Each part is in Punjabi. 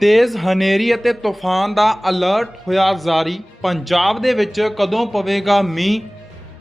ਤੇਜ਼ ਹਨੇਰੀ ਅਤੇ ਤੂਫਾਨ ਦਾ ਅਲਰਟ ਹੋਇਆ ਜਾਰੀ। ਪੰਜਾਬ ਦੇ ਵਿੱਚ ਕਦੋਂ ਪਵੇਗਾ ਮੀਂਹ?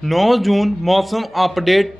9 ਜੂਨ, ਮੌਸਮ ਅਪਡੇਟ।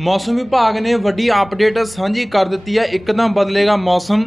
ਮੌਸਮ ਵਿਭਾਗ ਨੇ ਵੱਡੀ ਅਪਡੇਟ ਸਾਂਝੀ ਕਰ ਦਿੱਤੀ ਹੈ। ਇੱਕਦਮ ਬਦਲੇਗਾ ਮੌਸਮ।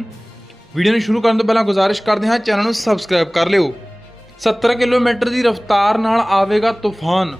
ਵੀਡੀਓ ਨੂੰ ਸ਼ੁਰੂ ਕਰਨ ਤੋਂ ਪਹਿਲਾਂ ਗੁਜ਼ਾਰਿਸ਼ ਕਰਦੇ ਹਾਂ, ਚੈਨਲ ਨੂੰ ਸਬਸਕ੍ਰਾਈਬ ਕਰ ਲਿਓ। 70 ਕਿਲੋਮੀਟਰ ਦੀ ਰਫ਼ਤਾਰ ਨਾਲ ਆਵੇਗਾ ਤੂਫਾਨ।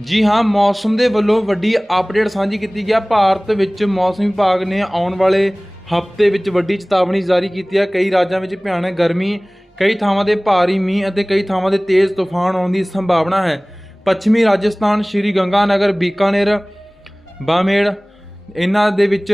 ਜੀ ਹਾਂ, ਮੌਸਮ ਦੇ ਵੱਲੋਂ ਵੱਡੀ ਅਪਡੇਟ ਸਾਂਝੀ ਕੀਤੀ ਗਿਆ। ਭਾਰਤ ਵਿੱਚ ਮੌਸਮ ਵਿਭਾਗ ਨੇ ਆਉਣ ਵਾਲੇ ਹਫ਼ਤੇ ਵਿੱਚ ਵੱਡੀ ਚੇਤਾਵਨੀ ਜਾਰੀ ਕੀਤੀ ਹੈ। ਕਈ ਰਾਜਾਂ ਵਿੱਚ ਭਿਆਨਕ ਗਰਮੀ, ਕਈ ਥਾਵਾਂ ਤੇ ਭਾਰੀ ਮੀਂਹ ਅਤੇ ਕਈ ਥਾਵਾਂ ਤੇ ਤੇਜ਼ ਤੂਫਾਨ ਆਉਣ ਦੀ ਸੰਭਾਵਨਾ ਹੈ। ਪੱਛਮੀ ਰਾਜਸਥਾਨ, ਸ਼੍ਰੀ ਗੰਗਾਨਗਰ, ਬੀਕਾਨੇਰ ਬਾਮੇੜ ਇਹਨਾਂ ਦੇ ਵਿੱਚ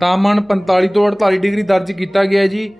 ਤਾਪਮਾਨ 45 ਤੋਂ 48 ਡਿਗਰੀ ਦਰਜ ਕੀਤਾ ਗਿਆ ਜੀ।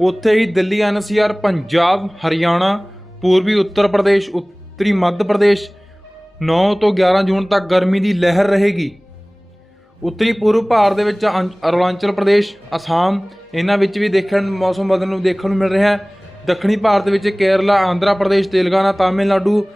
ਉੱਥੇ ਹੀ ਦਿੱਲੀ ਐਨਸੀਆਰ ਪੰਜਾਬ, ਹਰਿਆਣਾ, ਪੂਰਬੀ ਉੱਤਰ ਪ੍ਰਦੇਸ਼, ਉੱਤਰੀ ਮੱਧ ਪ੍ਰਦੇਸ਼ 9 ਤੋਂ 11 ਜੂਨ ਤੱਕ ਗਰਮੀ ਦੀ ਲਹਿਰ ਰਹੇਗੀ। ਉੱਤਰੀ ਪੂਰਬ ਭਾਰਤ ਦੇ ਵਿੱਚ ਅੰ- ਅਰੁਣਾਚਲ ਪ੍ਰਦੇਸ਼, ਅਸਾਮ, ਇਹਨਾਂ ਵਿੱਚ ਵੀ ਦੇਖਣ, ਮੌਸਮ ਬਦਲਣ ਨੂੰ ਦੇਖਣ ਨੂੰ ਮਿਲ ਰਿਹਾ ਹੈ। ਦੱਖਣੀ ਭਾਰਤ ਵਿੱਚ ਕੇਰਲਾ, ਆਂਧਰਾ ਪ੍ਰਦੇਸ਼, ਤੇਲੰਗਾਨਾ, ਤਾਮਿਲਨਾਡੂ,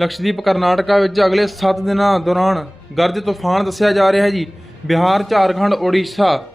ਲਕਸ਼ਦੀਪ, ਕਰਨਾਟਕਾ ਵਿੱਚ ਅਗਲੇ 7 ਦਿਨਾਂ ਦੌਰਾਨ ਗਰਜ ਤੂਫਾਨ ਦੱਸਿਆ ਜਾ ਰਿਹਾ ਹੈ ਜੀ। ਬਿਹਾਰ, ਝਾਰਖੰਡ ਓਡੀਸ਼ਾ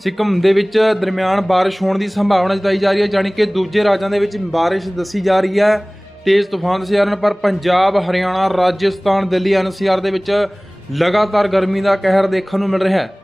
ਸਿੱਕਮ ਦੇ ਵਿੱਚ ਦਰਮਿਆਨ ਬਾਰਿਸ਼ ਹੋਣ ਦੀ ਸੰਭਾਵਨਾ ਜਤਾਈ ਜਾ ਰਹੀ ਹੈ, ਜਾਣੀ ਕਿ ਦੂਜੇ ਰਾਜਾਂ ਦੇ ਵਿੱਚ ਬਾਰਿਸ਼ ਦੱਸੀ ਜਾ ਰਹੀ ਹੈ। ਤੇਜ਼ ਤੂਫਾਨ ਦੱਸੇ ਜਾ ਰਹੇ ਨੇ ਪਰ ਪੰਜਾਬ, ਹਰਿਆਣਾ, ਰਾਜਸਥਾਨ, ਦਿੱਲੀ ਐਨਸੀਆਰ ਦੇ ਵਿੱਚ ਲਗਾਤਾਰ ਗਰਮੀ ਦਾ ਕਹਿਰ ਦੇਖਣ ਨੂੰ ਮਿਲ ਰਿਹਾ ਹੈ।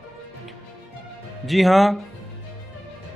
ਜੀ ਹਾਂ,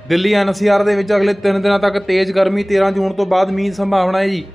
ਦਿੱਲੀ ਐਨਸੀਆਰ ਦੇ ਵਿੱਚ ਅਗਲੇ 3 ਦਿਨਾਂ ਤੱਕ ਤੇਜ਼ ਗਰਮੀ 13 ਜੂਨ ਤੋਂ ਬਾਅਦ ਮੀਂਹ ਸੰਭਾਵਨਾ ਹੈ ਜੀ।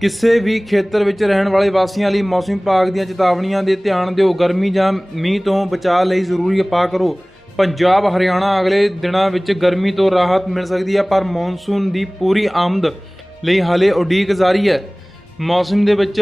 ਕਿਸੇ ਵੀ ਖੇਤਰ ਵਿੱਚ ਰਹਿਣ ਵਾਲੇ ਵਾਸੀਆਂ ਲਈ ਮੌਸਮ ਵਿਭਾਗ ਦੀਆਂ ਚੇਤਾਵਨੀਆਂ ਦੇ ਧਿਆਨ ਦਿਓ। ਗਰਮੀ ਜਾਂ ਮੀਂਹ ਤੋਂ ਬਚਾਅ ਲਈ ਜ਼ਰੂਰੀ ਉਪਾਅ ਕਰੋ। ਪੰਜਾਬ, ਹਰਿਆਣਾ ਅਗਲੇ ਦਿਨਾਂ ਵਿੱਚ ਗਰਮੀ ਤੋਂ ਰਾਹਤ ਮਿਲ ਸਕਦੀ ਹੈ, ਪਰ ਮੌਨਸੂਨ ਦੀ ਪੂਰੀ ਆਮਦ ਲਈ ਹਾਲੇ ਉਡੀਕ ਜਾਰੀ ਹੈ। ਮੌਸਮ ਦੇ ਵਿੱਚ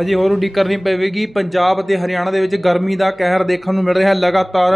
ਹਜੇ ਹੋਰ ਉਡੀਕ ਕਰਨੀ ਪਵੇਗੀ। ਪੰਜਾਬ ਅਤੇ ਹਰਿਆਣਾ ਦੇ ਵਿੱਚ ਗਰਮੀ ਦਾ ਕਹਿਰ ਦੇਖਣ ਨੂੰ ਮਿਲ ਰਿਹਾ ਹੈ ਲਗਾਤਾਰ।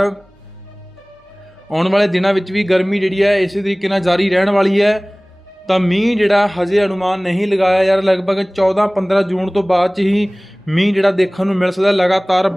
ਆਉਣ ਵਾਲੇ ਦਿਨਾਂ ਵਿੱਚ ਵੀ ਗਰਮੀ ਜਿਹੜੀ ਹੈ ਇਸੇ ਤਰੀਕੇ ਨਾਲ ਜਾਰੀ ਰਹਿਣ ਵਾਲੀ ਹੈ। ਤਾਂ ਮੀਂਹ ਜਿਹੜਾ ਹਜੇ ਅਨੁਮਾਨ ਨਹੀਂ ਲਗਾਇਆ ਯਾਰ, ਲਗਭਗ 14-15 ਜੂਨ ਤੋਂ ਬਾਅਦ ਚ ਹੀ ਮੀਂਹ ਜਿਹੜਾ ਦੇਖਣ ਨੂੰ ਮਿਲ ਸਕਦਾ ਲਗਾਤਾਰ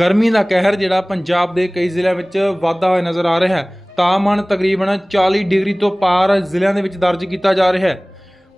ਗਰਮੀ ਦਾ ਕਹਿਰ ਜਿਹੜਾ ਪੰਜਾਬ ਦੇ ਕਈ ਜ਼ਿਲ੍ਹਿਆਂ ਵਿੱਚ ਵਾਧਾ ਹੋਇਆ ਨਜ਼ਰ ਆ ਰਿਹਾ ਹੈ। ਤਾਪਮਾਨ ਤਕਰੀਬਨ 40 ਡਿਗਰੀ ਤੋਂ ਪਾਰ ਜ਼ਿਲ੍ਹਿਆਂ ਦੇ ਵਿੱਚ ਦਰਜ ਕੀਤਾ ਜਾ ਰਿਹਾ ਹੈ।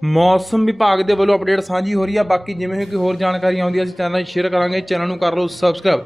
ਮੌਸਮ ਵਿਭਾਗ ਦੇ ਵੱਲੋਂ ਅਪਡੇਟ ਸਾਂਝੀ ਹੋ ਰਹੀ ਹੈ ਬਾਕੀ ਜਿਵੇਂ ਹੀ ਕੋਈ ਹੋਰ ਜਾਣਕਾਰੀ ਆਉਂਦੀ ਹੈ ਅਸੀਂ ਚੈਨਲ ਸ਼ੇਅਰ ਕਰਾਂਗੇ। ਚੈਨਲ ਨੂੰ ਕਰ ਲਓ ਸਬਸਕ੍ਰਾਈਬ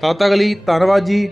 ਤਦ ਤੱਕ ਲਈ ਧੰਨਵਾਦ ਜੀ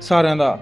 ਸਾਰਿਆਂ ਦਾ।